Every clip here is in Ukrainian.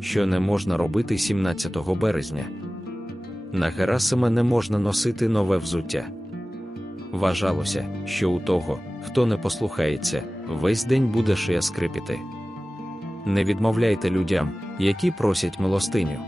що не можна робити 17 березня. На Герасима не можна носити нове взуття. Вважалося, що у того, хто не послухається, весь день буде шия скрипіти. Не відмовляйте людям, які просять милостиню.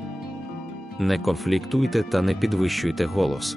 Не конфліктуйте та не підвищуйте голос.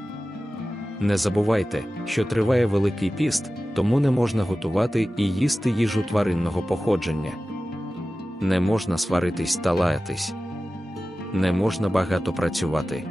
Не забувайте, що триває Великий піст, тому не можна готувати і їсти їжу тваринного походження. Не можна сваритись та лаятись. Не можна багато працювати.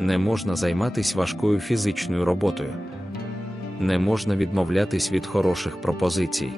Не можна займатись важкою фізичною роботою. Не можна відмовлятись від хороших пропозицій.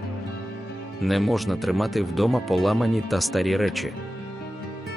Не можна тримати вдома поламані та старі речі.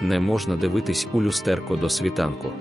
Не можна дивитись у люстерко до світанку.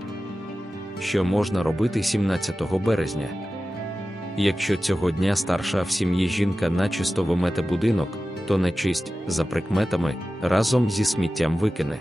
Що можна робити 17 березня? Якщо цього дня старша в сім'ї жінка начисто вимете будинок, то нечисть, за прикметами, разом зі сміттям викине.